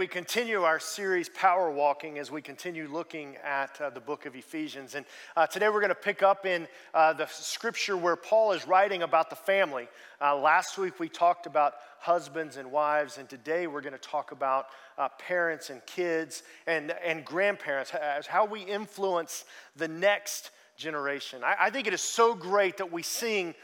We continue our series, Power Walking, as we continue looking at uh, the book of Ephesians. And uh, today, we're going to pick up in uh, the scripture where Paul is writing about the family. Uh, last week, we talked about husbands and wives, and today, we're going to talk about uh, parents and kids and, and grandparents, how we influence the next generation. I, I think it is so great that we sing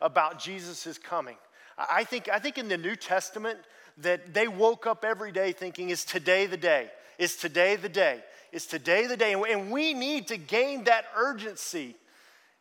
about Jesus' coming. I think, I think in the New Testament, that they woke up every day thinking, is today the day? Is today the day? Is today the day? And we need to gain that urgency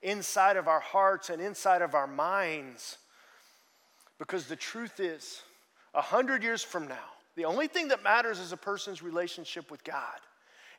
inside of our hearts and inside of our minds. Because the truth is, a hundred years from now, the only thing that matters is a person's relationship with God.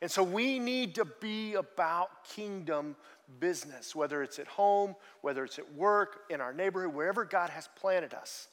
And so we need to be about kingdom business, whether it's at home, whether it's at work, in our neighborhood, wherever God has planted us.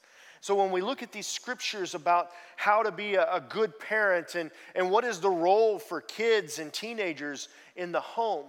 So when we look at these scriptures about how to be a, a good parent and, and what is the role for kids and teenagers in the home,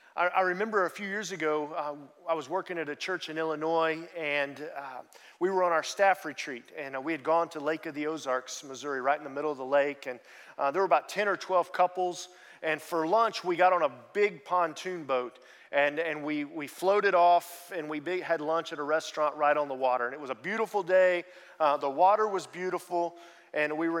I, I remember a few years ago, uh, I was working at a church in Illinois, and uh, we were on our staff retreat, and uh, we had gone to Lake of the Ozarks, Missouri, right in the middle of the lake, and uh, there were about 10 or 12 couples, and for lunch, we got on a big pontoon boat, and, and we, we floated off and we had lunch at a restaurant right on the water. And it was a beautiful day. Uh, the water was beautiful, and we were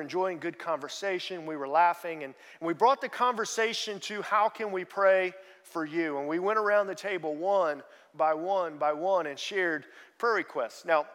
enjoying good conversation. We were laughing, and, and we brought the conversation to how can we pray for you? And we went around the table one by one by one and shared prayer requests. Now,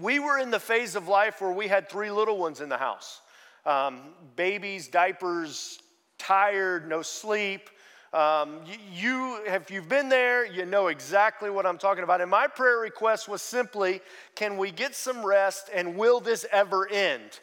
we were in the phase of life where we had three little ones in the house um, babies, diapers, tired, no sleep. Um, you, if you've been there, you know exactly what I'm talking about. And my prayer request was simply, can we get some rest and will this ever end?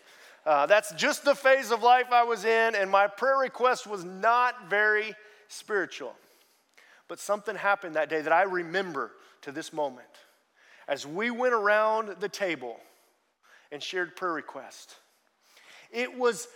Uh, that's just the phase of life I was in, and my prayer request was not very spiritual. But something happened that day that I remember to this moment. As we went around the table and shared prayer requests, it was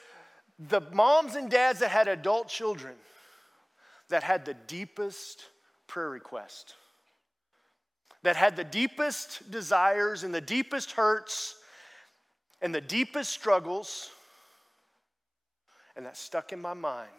the moms and dads that had adult children that had the deepest prayer request, that had the deepest desires and the deepest hurts and the deepest struggles, and that stuck in my mind.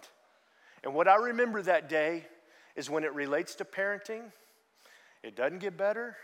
And what I remember that day is when it relates to parenting, it doesn't get better,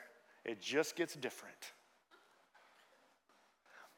it just gets different.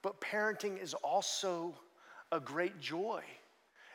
But parenting is also a great joy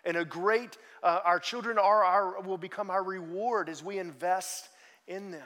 and a great, uh, our children are our, will become our reward as we invest in them.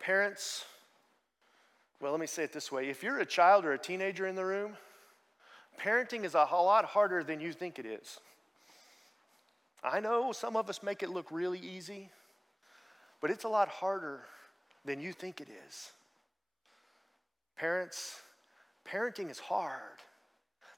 Parents, well, let me say it this way if you're a child or a teenager in the room, parenting is a lot harder than you think it is. I know some of us make it look really easy, but it's a lot harder than you think it is. Parents, parenting is hard.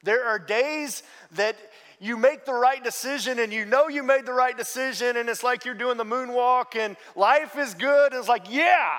There are days that you make the right decision and you know you made the right decision, and it's like you're doing the moonwalk and life is good. And it's like, yeah.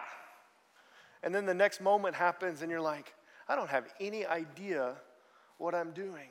And then the next moment happens and you're like, I don't have any idea what I'm doing.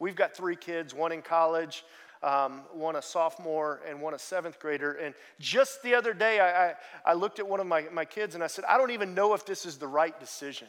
We've got three kids, one in college, um, one a sophomore, and one a seventh grader. And just the other day, I, I, I looked at one of my, my kids and I said, I don't even know if this is the right decision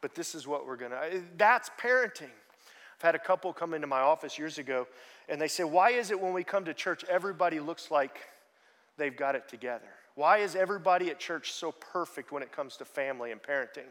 but this is what we're going to. That's parenting. I've had a couple come into my office years ago and they say, Why is it when we come to church, everybody looks like they've got it together? Why is everybody at church so perfect when it comes to family and parenting?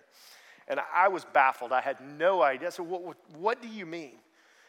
And I was baffled. I had no idea. Said, What, what, what do you mean?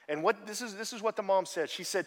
And what, this, is, this is what the mom said. She said,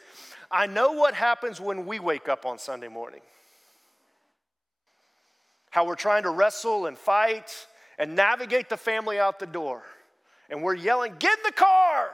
I know what happens when we wake up on Sunday morning. How we're trying to wrestle and fight and navigate the family out the door. And we're yelling, Get in the car!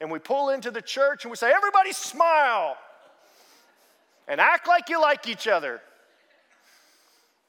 And we pull into the church and we say, Everybody smile and act like you like each other.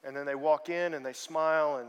And then they walk in and they smile and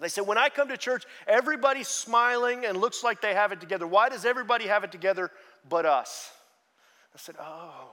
they say, When I come to church, everybody's smiling and looks like they have it together. Why does everybody have it together but us? I said, Oh.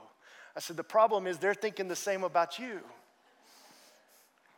I said, The problem is they're thinking the same about you.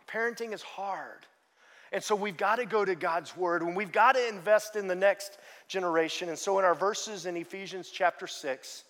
Parenting is hard. And so we've got to go to God's word and we've got to invest in the next generation. And so in our verses in Ephesians chapter 6,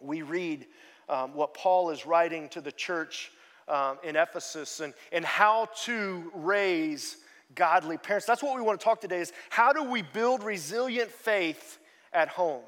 we read um, what Paul is writing to the church um, in Ephesus and, and how to raise godly parents. That's what we want to talk today is how do we build resilient faith at home?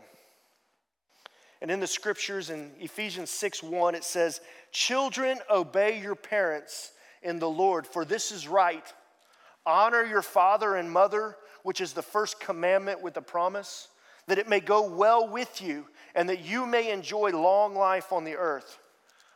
And in the scriptures in Ephesians 6 1, it says, Children, obey your parents in the Lord, for this is right. Honor your father and mother, which is the first commandment with a promise, that it may go well with you and that you may enjoy long life on the earth.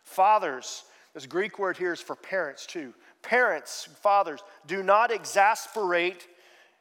Fathers, this Greek word here is for parents too. Parents, fathers, do not exasperate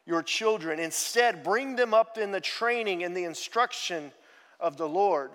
your children. Instead, bring them up in the training and the instruction of the Lord.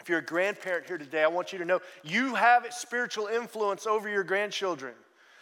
If you're a grandparent here today, I want you to know you have spiritual influence over your grandchildren.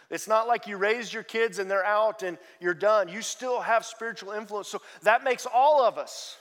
It's not like you raised your kids and they're out and you're done. You still have spiritual influence. So that makes all of us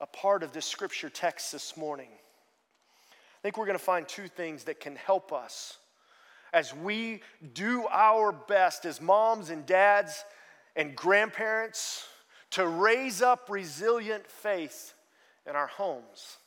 a part of this scripture text this morning. I think we're going to find two things that can help us as we do our best as moms and dads and grandparents to raise up resilient faith in our homes.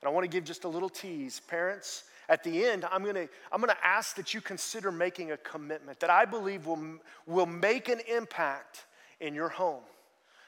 And I want to give just a little tease. Parents, at the end, I'm to, I'm to ask that you consider making a commitment that I believe will, will make an impact in your home.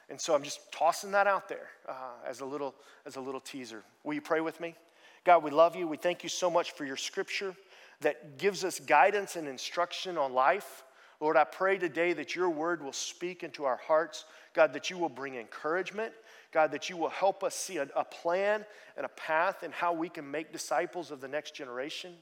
And so I'm just tossing that out there uh, as, a little, as a little teaser. Will you pray with me? God, we love you. We thank you so much for your scripture that gives us guidance and instruction on life. Lord, I pray today that your word will speak into our hearts. God, that you will bring encouragement. God, that you will help us see a, a plan and a path and how we can make disciples of the next generation.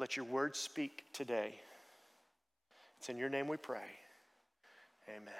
Let your word speak today. It's in your name we pray. Amen.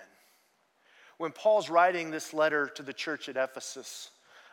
When Paul's writing this letter to the church at Ephesus,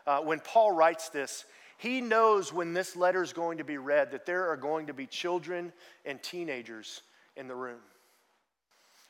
uh, when Paul writes this, he knows when this letter is going to be read that there are going to be children and teenagers in the room.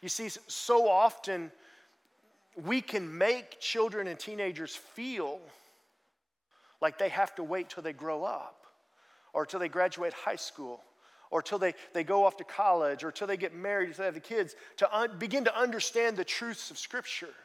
You see, so often we can make children and teenagers feel like they have to wait till they grow up or till they graduate high school or till they, they go off to college or till they get married, till they have the kids, to un- begin to understand the truths of Scripture.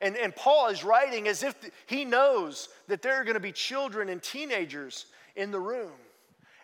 And, and Paul is writing as if he knows that there are going to be children and teenagers in the room.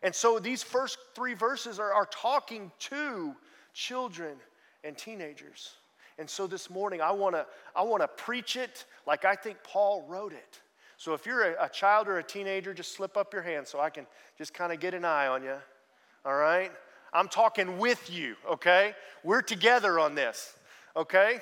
And so these first three verses are, are talking to children and teenagers. And so this morning, I want to I wanna preach it like I think Paul wrote it. So if you're a, a child or a teenager, just slip up your hand so I can just kind of get an eye on you. All right? I'm talking with you, okay? We're together on this, okay?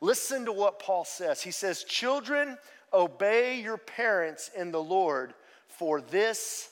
Listen to what Paul says. He says, Children, obey your parents in the Lord, for this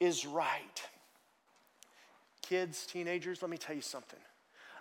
is right. Kids, teenagers, let me tell you something.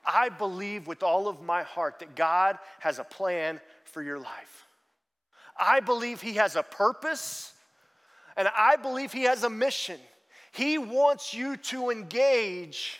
I believe with all of my heart that God has a plan for your life. I believe He has a purpose, and I believe He has a mission. He wants you to engage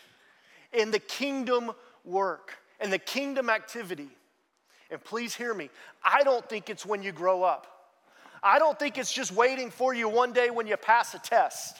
in the kingdom work and the kingdom activity. And please hear me, I don't think it's when you grow up. I don't think it's just waiting for you one day when you pass a test.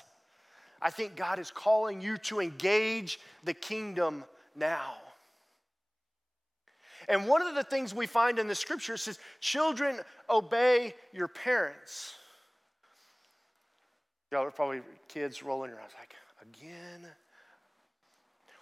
I think God is calling you to engage the kingdom now. And one of the things we find in the scripture says, children, obey your parents. Y'all are probably kids rolling your eyes like, again?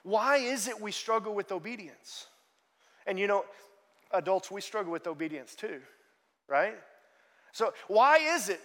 Why is it we struggle with obedience? And you know, adults, we struggle with obedience too, right? So, why is it?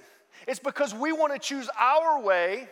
It's because we want to choose our way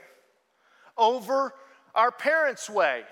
over our parents' way,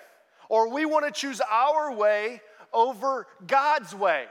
or we want to choose our way over God's way.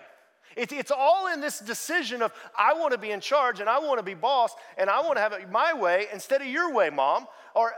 It, it's all in this decision of I want to be in charge and I want to be boss and I want to have it my way instead of your way, mom. Or,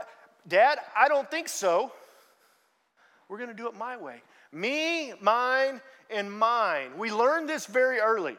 dad, I don't think so. We're going to do it my way. Me, mine, and mine. We learned this very early.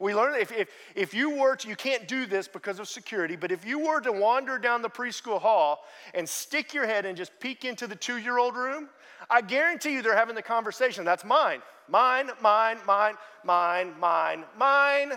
We learned if, if, if you were to, you can't do this because of security, but if you were to wander down the preschool hall and stick your head and just peek into the two year old room, I guarantee you they're having the conversation. That's mine. Mine, mine, mine, mine, mine, mine.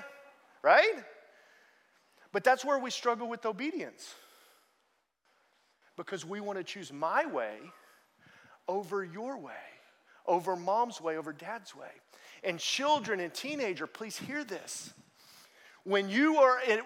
Right? But that's where we struggle with obedience. Because we want to choose my way over your way over mom's way, over dad's way. And children and teenager, please hear this. When you are in,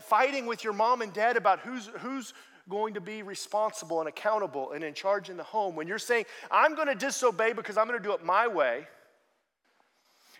fighting with your mom and dad about who's, who's going to be responsible and accountable and in charge in the home, when you're saying, I'm going to disobey because I'm going to do it my way,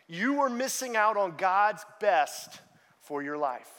you are missing out on God's best for your life.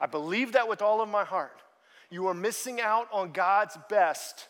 I believe that with all of my heart. You are missing out on God's best.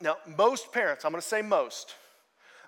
Now, most parents, I'm going to say most,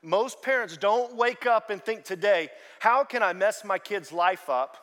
most parents don't wake up and think today, how can I mess my kid's life up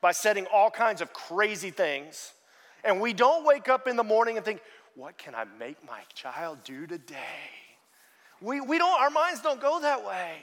by setting all kinds of crazy things? And we don't wake up in the morning and think, what can I make my child do today? We, we don't, our minds don't go that way.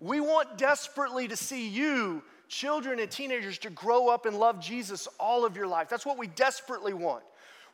We want desperately to see you, children and teenagers, to grow up and love Jesus all of your life. That's what we desperately want.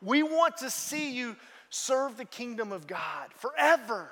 We want to see you serve the kingdom of God forever.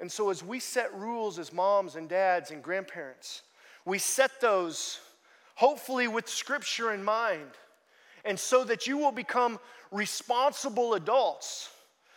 And so, as we set rules as moms and dads and grandparents, we set those hopefully with scripture in mind, and so that you will become responsible adults,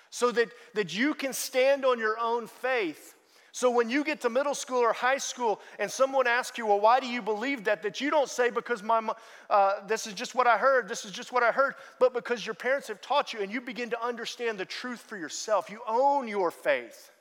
so that, that you can stand on your own faith. So when you get to middle school or high school and someone asks you, well, why do you believe that? That you don't say because my, uh, this is just what I heard, this is just what I heard, but because your parents have taught you and you begin to understand the truth for yourself. You own your faith.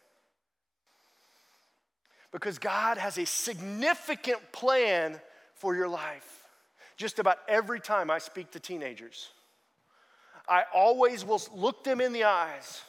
Because God has a significant plan for your life. Just about every time I speak to teenagers, I always will look them in the eyes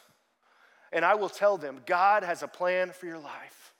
and I will tell them God has a plan for your life.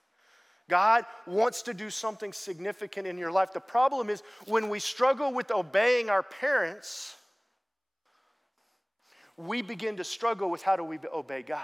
God wants to do something significant in your life. The problem is when we struggle with obeying our parents, we begin to struggle with how do we obey God.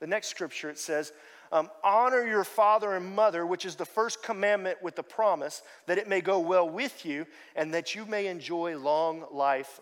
The next scripture it says, um, honor your father and mother, which is the first commandment with the promise that it may go well with you and that you may enjoy long life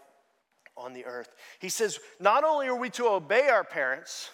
on the earth. He says, not only are we to obey our parents,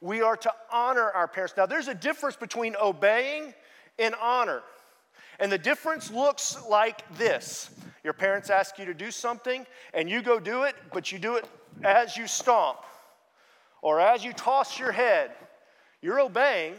we are to honor our parents. Now, there's a difference between obeying and honor. And the difference looks like this your parents ask you to do something, and you go do it, but you do it as you stomp or as you toss your head you're obeying,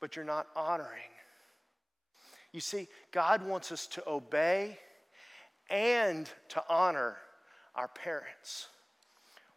but you're not honoring. You see, God wants us to obey and to honor our parents.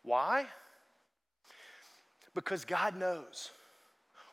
Why? Because God knows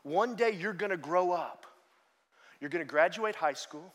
one day you're going to grow up. You're going to graduate high school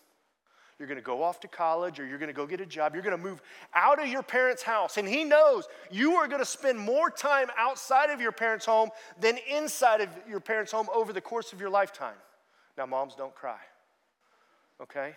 you're going to go off to college or you're going to go get a job. You're going to move out of your parents' house. And he knows you are going to spend more time outside of your parents' home than inside of your parents' home over the course of your lifetime. Now, moms, don't cry, okay?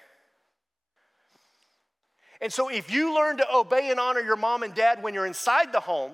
And so, if you learn to obey and honor your mom and dad when you're inside the home,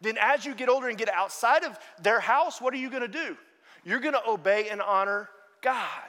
then as you get older and get outside of their house, what are you going to do? You're going to obey and honor God.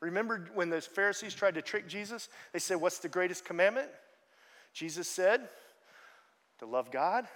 Remember when the Pharisees tried to trick Jesus? They said, What's the greatest commandment? Jesus said, To love God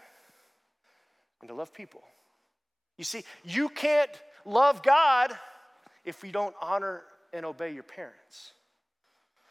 and to love people. You see, you can't love God if you don't honor and obey your parents.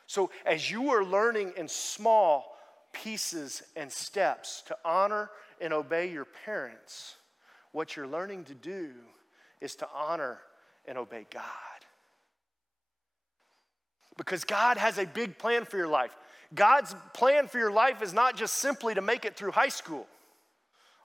So, as you are learning in small pieces and steps to honor and obey your parents, what you're learning to do is to honor and obey God because God has a big plan for your life. God's plan for your life is not just simply to make it through high school.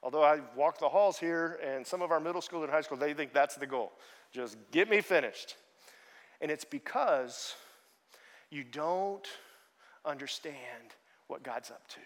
Although I walk the halls here, and some of our middle school and high school, they think that's the goal. Just get me finished. And it's because you don't understand what God's up to.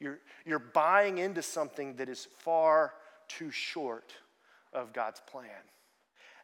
You're, you're buying into something that is far too short of God's plan.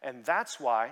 And that's why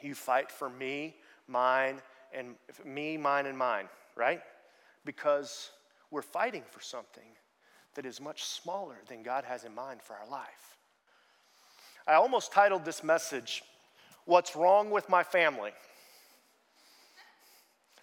you fight for me mine, and me, mine, and mine, right? Because we're fighting for something that is much smaller than God has in mind for our life. I almost titled this message, What's Wrong with My Family?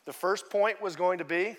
The first point was going to be,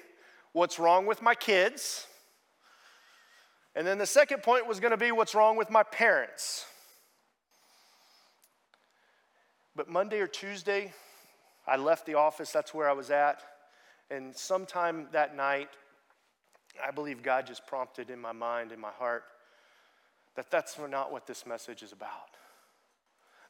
What's wrong with my kids? And then the second point was going to be, What's wrong with my parents? But Monday or Tuesday, I left the office, that's where I was at. And sometime that night, I believe God just prompted in my mind, in my heart, that that's not what this message is about.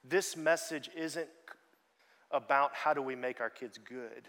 This message isn't about how do we make our kids good.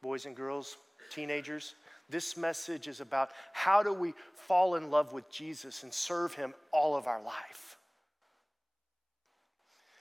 Boys and girls, teenagers, this message is about how do we fall in love with Jesus and serve him all of our life.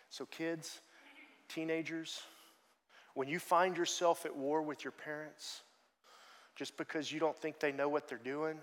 So, kids, teenagers, when you find yourself at war with your parents just because you don't think they know what they're doing,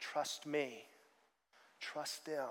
trust me, trust them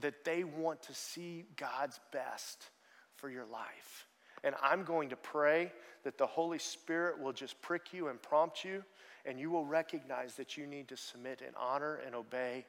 that they want to see God's best for your life. And I'm going to pray that the Holy Spirit will just prick you and prompt you, and you will recognize that you need to submit and honor and obey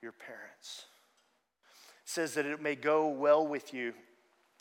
your parents. It says that it may go well with you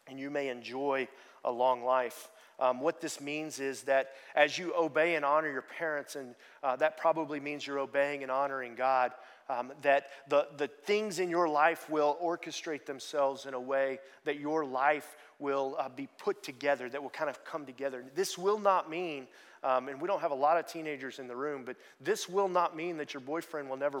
and you may enjoy a long life. Um, what this means is that as you obey and honor your parents, and uh, that probably means you're obeying and honoring God, um, that the, the things in your life will orchestrate themselves in a way that your life will uh, be put together, that will kind of come together. This will not mean, um, and we don't have a lot of teenagers in the room, but this will not mean that your boyfriend will never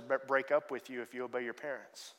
break up with you if you obey your parents.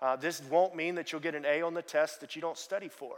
Uh, this won't mean that you'll get an A on the test that you don't study for.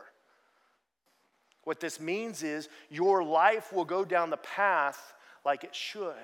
What this means is your life will go down the path like it should.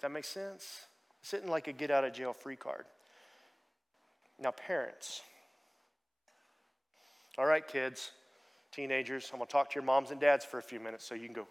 That makes sense? It's sitting like a get out of jail free card. Now, parents. All right, kids, teenagers, I'm going to talk to your moms and dads for a few minutes so you can go.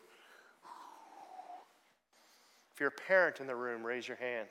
If you're a parent in the room, raise your hand.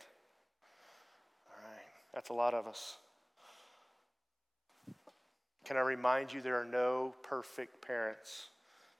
All right, that's a lot of us. Can I remind you there are no perfect parents?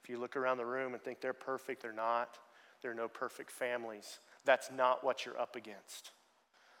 If you look around the room and think they're perfect, they're not. There are no perfect families. That's not what you're up against.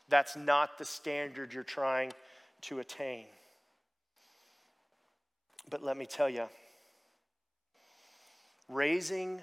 That's not the standard you're trying to attain. But let me tell you, raising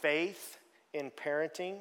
faith in parenting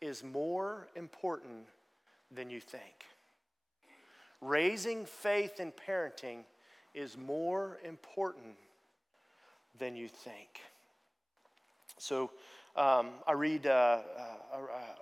is more important than you think. Raising faith in parenting is more important than you think. So, um, I read uh,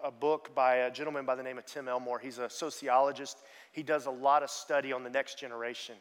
a, a, book by a gentleman by the name of Tim Elmore. He's a sociologist. He does a lot of study on the next generation.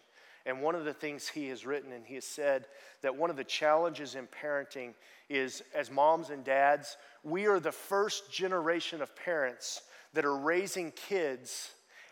And one of the things he has written, and he has said that one of the challenges in parenting is as moms and dads, we are the first generation of parents that are raising kids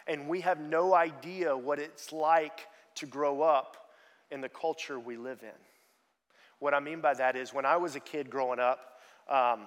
and we have no idea what it's like to grow up in the culture we live in. What I mean by that is when I was a kid growing up, um,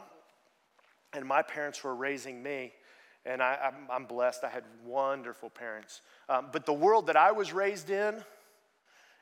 and my parents were raising me, and I, am blessed. I had wonderful parents. Um, but the world that I was raised in,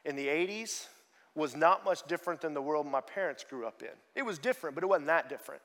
in the 80s, was not much different than the world my parents grew up in. It was different, but it wasn't that different.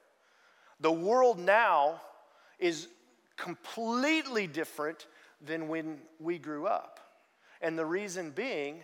The world now is completely different than when we grew up. And the reason being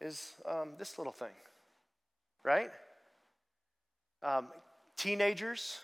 is um, this little thing, right? Um, teenagers,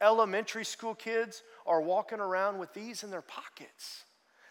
elementary school kids are walking around with these in their pockets.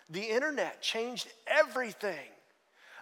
The internet changed everything.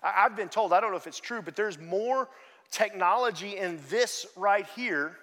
I've been told, I don't know if it's true, but there's more technology in this right here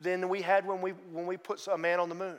than we had when we, when we put a man on the moon.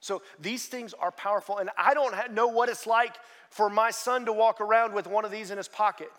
So these things are powerful. And I don't know what it's like for my son to walk around with one of these in his pocket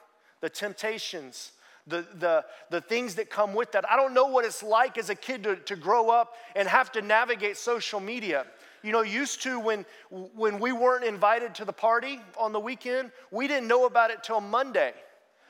the temptations, the, the, the things that come with that. I don't know what it's like as a kid to, to grow up and have to navigate social media. You know, used to when, when we weren't invited to the party on the weekend, we didn't know about it till Monday.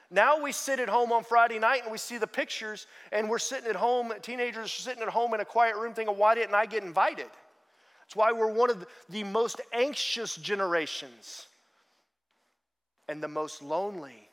Now we sit at home on Friday night and we see the pictures, and we're sitting at home, teenagers are sitting at home in a quiet room thinking, why didn't I get invited? That's why we're one of the most anxious generations and the most lonely,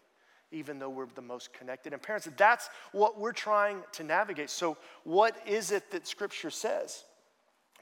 even though we're the most connected. And parents, that's what we're trying to navigate. So, what is it that Scripture says?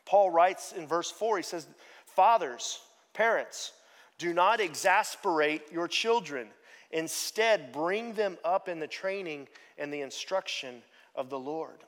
Paul writes in verse 4, he says, Fathers, parents, do not exasperate your children. Instead, bring them up in the training and the instruction of the Lord.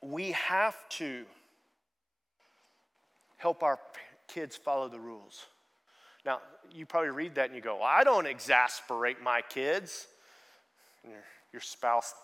We have to help our kids follow the rules. Now, you probably read that and you go, well, I don't exasperate my kids. And your, your spouse,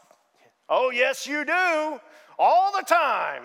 oh, yes, you do, all the time.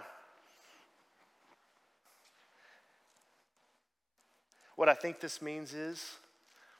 What I think this means is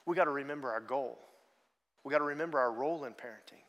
we got to remember our goal. We got to remember our role in parenting.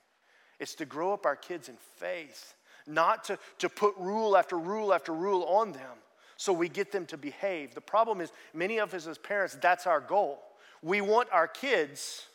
It's to grow up our kids in faith, not to, to put rule after rule after rule on them so we get them to behave. The problem is, many of us as parents, that's our goal. We want our kids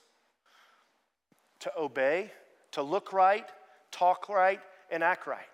to obey, to look right, talk right, and act right.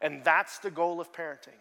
And that's the goal of parenting.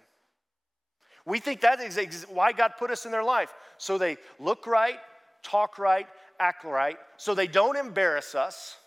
We think that is why God put us in their life. So they look right, talk right, act right, so they don't embarrass us,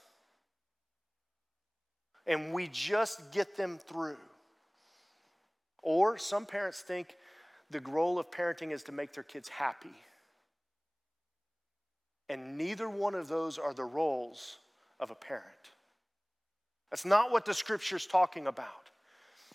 and we just get them through. Or some parents think the role of parenting is to make their kids happy. And neither one of those are the roles of a parent. That's not what the scripture's talking about.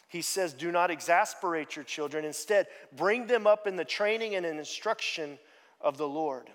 He says, Do not exasperate your children. Instead, bring them up in the training and instruction of the Lord.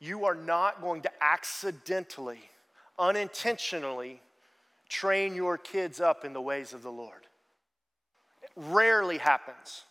You are not going to accidentally, unintentionally train your kids up in the ways of the Lord. It rarely happens.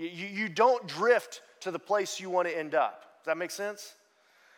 You, you don't drift to the place you want to end up. Does that make sense?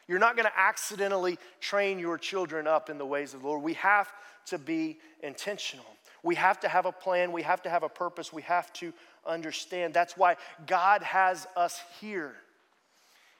You're not going to accidentally train your children up in the ways of the Lord. We have to be intentional. We have to have a plan. We have to have a purpose. We have to understand. That's why God has us here.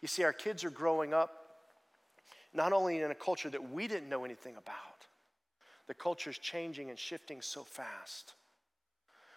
You see, our kids are growing up not only in a culture that we didn't know anything about, the culture is changing and shifting so fast.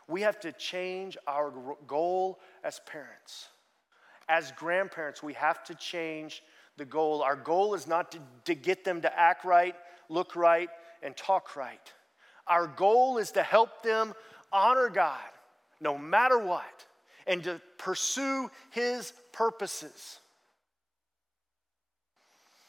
We have to change our goal as parents. As grandparents, we have to change the goal. Our goal is not to, to get them to act right, look right, and talk right. Our goal is to help them honor God no matter what and to pursue His purposes.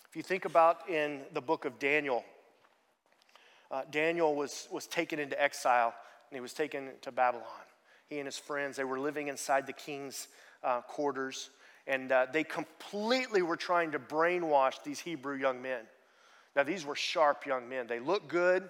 If you think about in the book of Daniel, uh, Daniel was, was taken into exile and he was taken to Babylon. He and his friends, they were living inside the king's uh, quarters, and uh, they completely were trying to brainwash these Hebrew young men. Now, these were sharp young men. They looked good,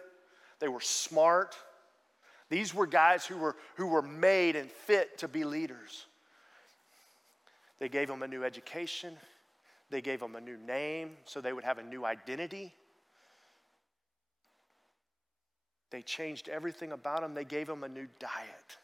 they were smart. These were guys who were, who were made and fit to be leaders. They gave them a new education, they gave them a new name so they would have a new identity. They changed everything about him, they gave him a new diet.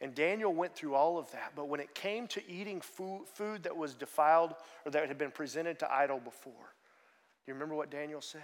And Daniel went through all of that. But when it came to eating food, food that was defiled or that had been presented to idol before, do you remember what Daniel said?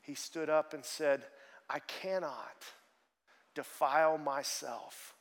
He stood up and said, I cannot defile myself.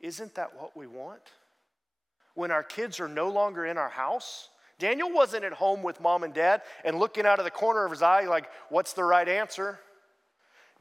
Isn't that what we want? When our kids are no longer in our house, Daniel wasn't at home with mom and dad and looking out of the corner of his eye, like, what's the right answer?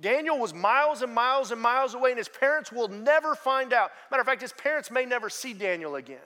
Daniel was miles and miles and miles away, and his parents will never find out. Matter of fact, his parents may never see Daniel again.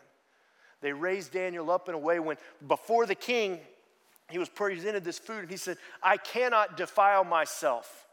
They raised Daniel up in a way when, before the king, he was presented this food, and he said, I cannot defile myself.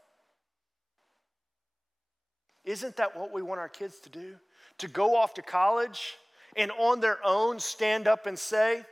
Isn't that what we want our kids to do? To go off to college and on their own stand up and say,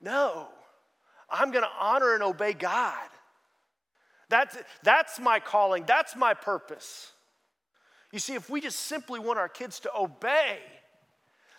no, I'm going to honor and obey God. That's, that's my calling, that's my purpose. You see, if we just simply want our kids to obey,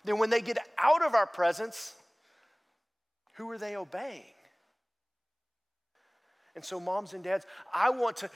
then when they get out of our presence, who are they obeying? And so, moms and dads, I want to,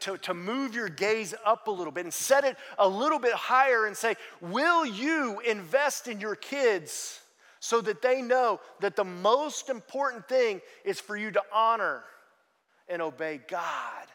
to, to move your gaze up a little bit and set it a little bit higher and say, Will you invest in your kids so that they know that the most important thing is for you to honor and obey God,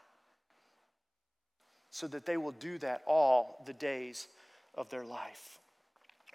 so that they will do that all the days of their life.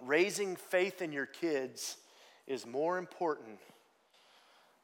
Raising faith in your kids is more important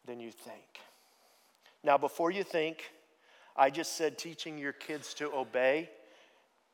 than you think. Now, before you think, I just said teaching your kids to obey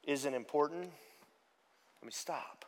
isn't important. Let me stop.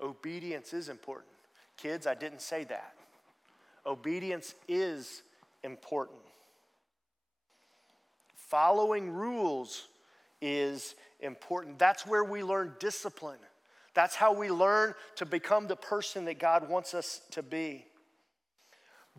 Obedience is important. Kids, I didn't say that. Obedience is important. Following rules is important. That's where we learn discipline. That's how we learn to become the person that God wants us to be.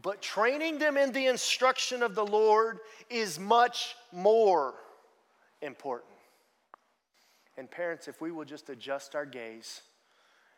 But training them in the instruction of the Lord is much more important. And parents, if we will just adjust our gaze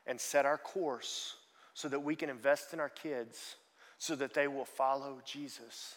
and set our course so that we can invest in our kids so that they will follow Jesus.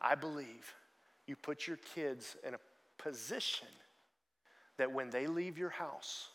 I believe you put your kids in a position that when they leave your house,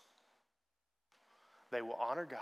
they will honor God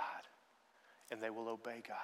and they will obey God.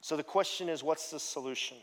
So the question is what's the solution?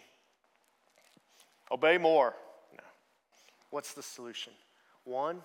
Obey more. No. What's the solution? One,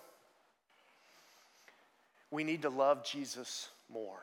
we need to love Jesus more.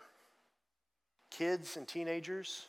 Kids and teenagers,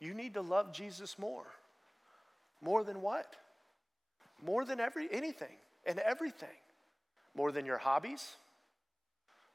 you need to love Jesus more. More than what? More than every anything and everything. More than your hobbies,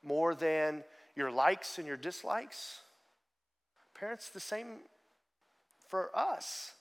more than your likes and your dislikes. Parents, the same for us.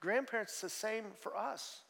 Grandparents, the same for us.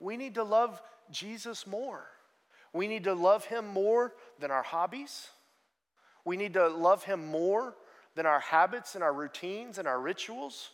We need to love Jesus more. We need to love him more than our hobbies. We need to love him more than our habits and our routines and our rituals.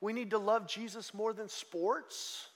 We need to love Jesus more than sports.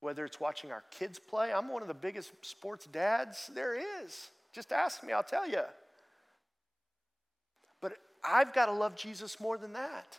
Whether it's watching our kids play, I'm one of the biggest sports dads there is. Just ask me, I'll tell you. But I've got to love Jesus more than that.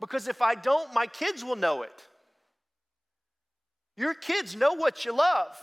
Because if I don't, my kids will know it. Your kids know what you love.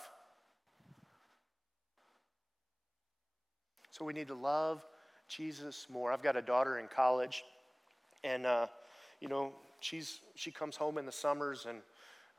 So we need to love Jesus more. I've got a daughter in college, and uh, you know she's she comes home in the summers, and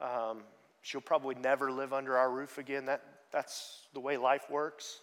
um, she'll probably never live under our roof again. That that's the way life works.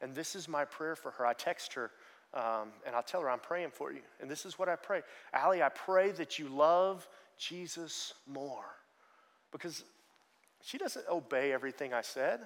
And this is my prayer for her. I text her um, and I'll tell her, I'm praying for you. And this is what I pray Allie, I pray that you love Jesus more. Because she doesn't obey everything I said.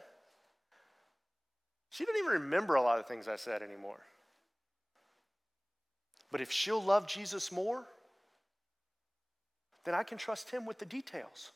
She doesn't even remember a lot of things I said anymore. But if she'll love Jesus more, then I can trust him with the details.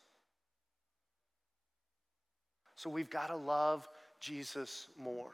So we've got to love Jesus more.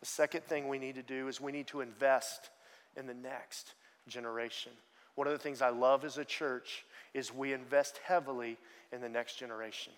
The second thing we need to do is we need to invest in the next generation. One of the things I love as a church is we invest heavily in the next generation.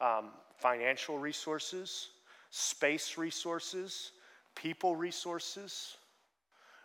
Um, financial resources, space resources, people resources.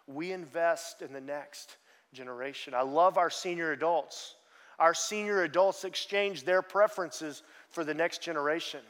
We invest in the next generation. I love our senior adults. Our senior adults exchange their preferences for the next generation.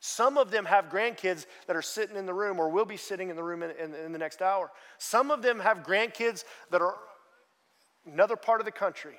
Some of them have grandkids that are sitting in the room or will be sitting in the room in, in, in the next hour. Some of them have grandkids that are another part of the country.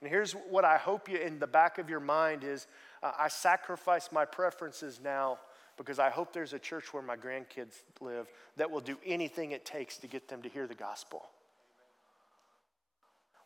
And here's what I hope you in the back of your mind is uh, I sacrifice my preferences now because I hope there's a church where my grandkids live that will do anything it takes to get them to hear the gospel.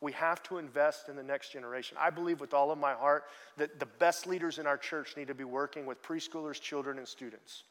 We have to invest in the next generation. I believe with all of my heart that the best leaders in our church need to be working with preschoolers, children, and students.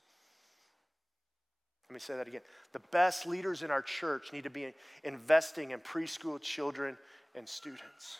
Let me say that again. The best leaders in our church need to be investing in preschool children and students.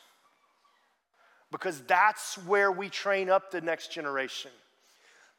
Because that's where we train up the next generation.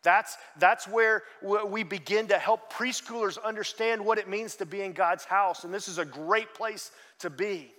That's, that's where we begin to help preschoolers understand what it means to be in God's house. And this is a great place to be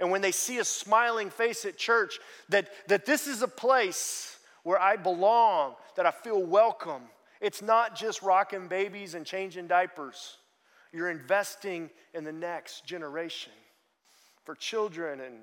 and when they see a smiling face at church, that, that this is a place where I belong, that I feel welcome. It's not just rocking babies and changing diapers. You're investing in the next generation for children and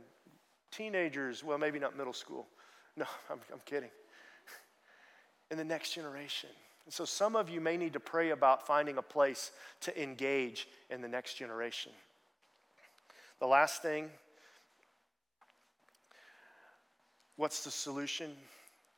teenagers. Well, maybe not middle school. No, I'm, I'm kidding. In the next generation. And so some of you may need to pray about finding a place to engage in the next generation. The last thing What's the solution?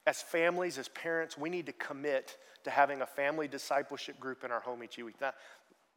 As families, as parents, we need to commit to having a family discipleship group in our home each week. Now,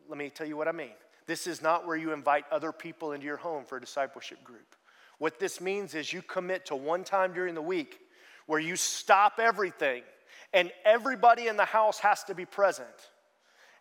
let me tell you what I mean. This is not where you invite other people into your home for a discipleship group. What this means is you commit to one time during the week where you stop everything and everybody in the house has to be present.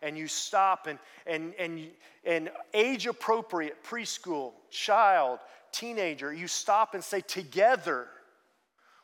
And you stop and, and, and, and age appropriate, preschool, child, teenager, you stop and say, together,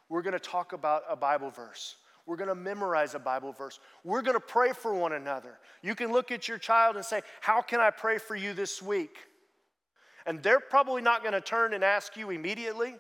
we're going to talk about a Bible verse. We're going to memorize a Bible verse. We're going to pray for one another. You can look at your child and say, How can I pray for you this week? And they're probably not going to turn and ask you immediately,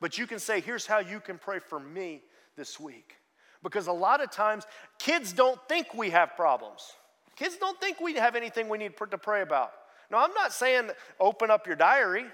but you can say, Here's how you can pray for me this week. Because a lot of times, kids don't think we have problems. Kids don't think we have anything we need to pray about. Now, I'm not saying open up your diary,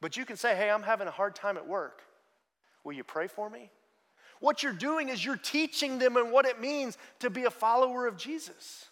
but you can say, hey, I'm having a hard time at work. Will you pray for me? What you're doing is you're teaching them and what it means to be a follower of Jesus.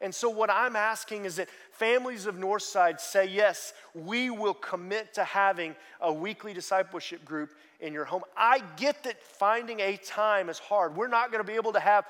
And so, what I'm asking is that families of Northside say, yes, we will commit to having a weekly discipleship group in your home. I get that finding a time is hard. We're not going to be able to have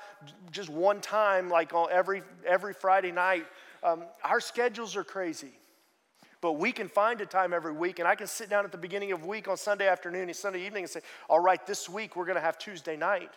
just one time like every, every Friday night. Um, our schedules are crazy. But we can find a time every week, and I can sit down at the beginning of week on Sunday afternoon and Sunday evening and say, All right, this week we're going to have Tuesday night.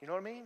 You know what I mean?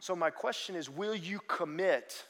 So, my question is Will you commit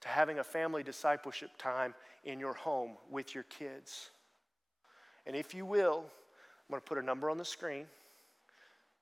to having a family discipleship time in your home with your kids? And if you will, I'm going to put a number on the screen.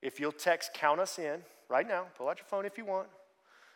If you'll text count us in right now, pull out your phone if you want.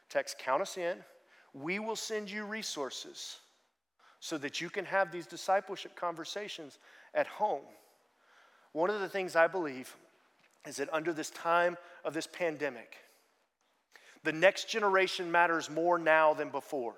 Text count us in. We will send you resources so that you can have these discipleship conversations at home. One of the things I believe is that under this time of this pandemic, the next generation matters more now than before.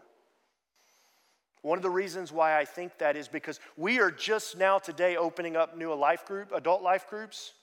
One of the reasons why I think that is because we are just now today opening up new life group, adult life groups.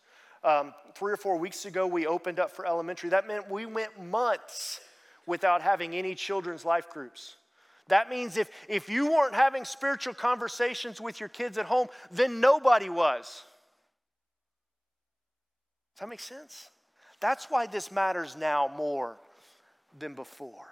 Um, three or four weeks ago, we opened up for elementary. That meant we went months without having any children's life groups. That means if, if you weren't having spiritual conversations with your kids at home, then nobody was. Does that make sense? That's why this matters now more than before.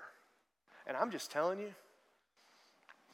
And I'm just telling you,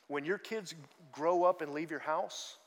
when your kids grow up and leave your house,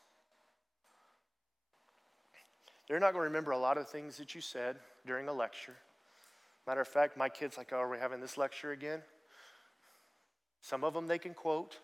they're not going to remember a lot of things that you said during a lecture. Matter of fact, my kids like, oh, are we having this lecture again? Some of them they can quote.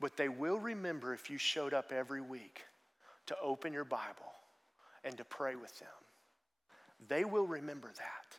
But they will remember if you showed up every week to open your Bible and to pray with them. They will remember that.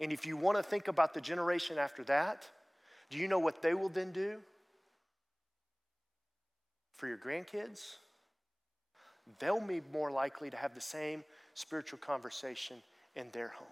And if you want to think about the generation after that, do you know what they will then do? For your grandkids, they'll be more likely to have the same spiritual conversation in their home.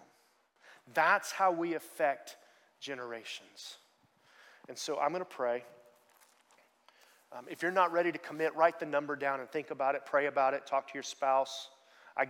That's how we affect generations. And so I'm going to pray. Um, if you're not ready to commit, write the number down and think about it, pray about it, talk to your spouse. I,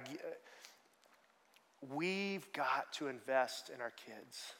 We've got to invest in our kids.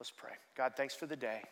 Let's pray. God, thanks for the day.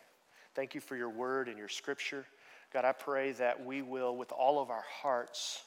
Thank you for your word and your scripture. God, I pray that we will, with all of our hearts,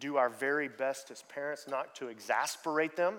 do our very best as parents, not to exasperate them,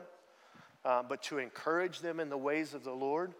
uh, but to encourage them in the ways of the Lord.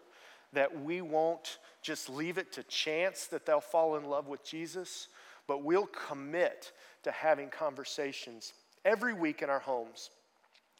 That we won't just leave it to chance that they'll fall in love with Jesus, but we'll commit to having conversations every week in our homes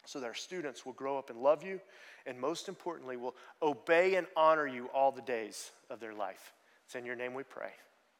so that our students will grow up and love you, and most importantly, will obey and honor you all the days of their life. It's in your name we pray.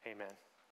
Amen.